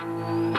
Tutte che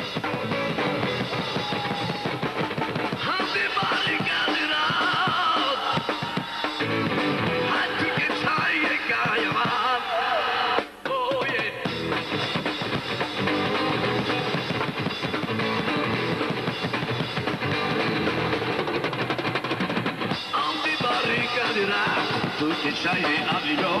tu się czaiły, a wino,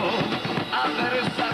a.